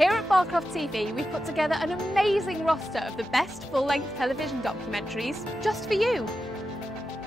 Here at Barcroft TV, we've put together an amazing roster of the best full-length television documentaries just for you.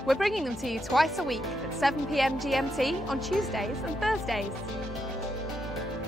We're bringing them to you twice a week at 7pm GMT on Tuesdays and Thursdays.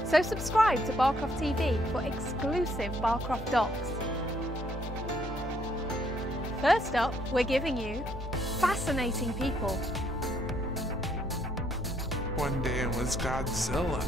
So subscribe to Barcroft TV for exclusive Barcroft docs. First up, we're giving you fascinating people. One day it was Godzilla.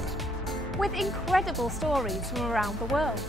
With incredible stories from around the world.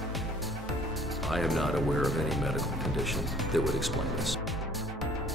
I am not aware of any medical condition that would explain this.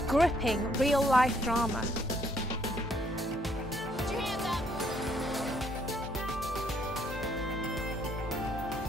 Gripping real life drama.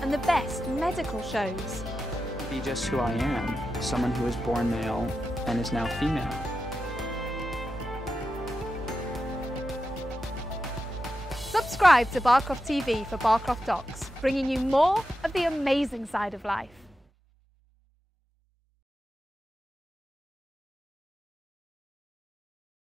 And the best medical shows. Be just who I am, someone who was born male and is now female. Subscribe to Barcroft TV for Barcroft Docs, bringing you more of the amazing side of life.